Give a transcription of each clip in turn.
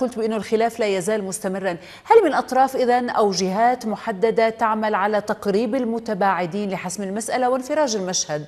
قلت بأن الخلاف لا يزال مستمرا. هل من أطراف إذن أو جهات محددة تعمل على تقريب المتباعدين لحسم المسألة وانفراج المشهد؟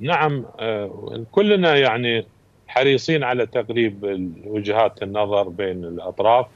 نعم آه، كلنا يعني حريصين على تقريب وجهات النظر بين الأطراف.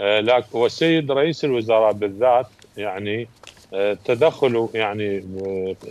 آه، والسيد رئيس الوزراء بالذات يعني آه، تدخله يعني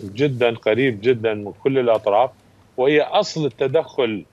جدا قريب جدا من كل الأطراف وهي أصل التدخل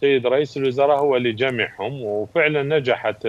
سيد رئيس الوزراء هو اللي جمعهم وفعلا نجحت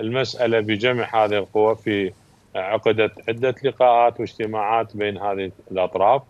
المسألة بجمع هذه القوى في عقدت عدة لقاءات واجتماعات بين هذه الأطراف.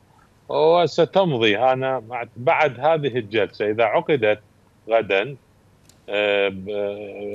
وستمضي أنا بعد هذه الجلسة إذا عقدت غدا آه،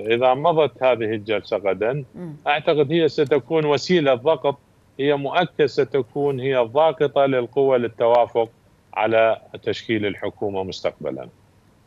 إذا مضت هذه الجلسة غدا أعتقد هي ستكون وسيلة ضغط. هي مؤكد ستكون هي الضاغطة للقوى للتوافق على تشكيل الحكومة مستقبلا.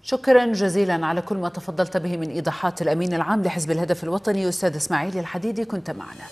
شكرا جزيلا على كل ما تفضلت به من إيضاحات الأمين العام لحزب الهدف الوطني أستاذ إسماعيل الحديدي كنت معنا.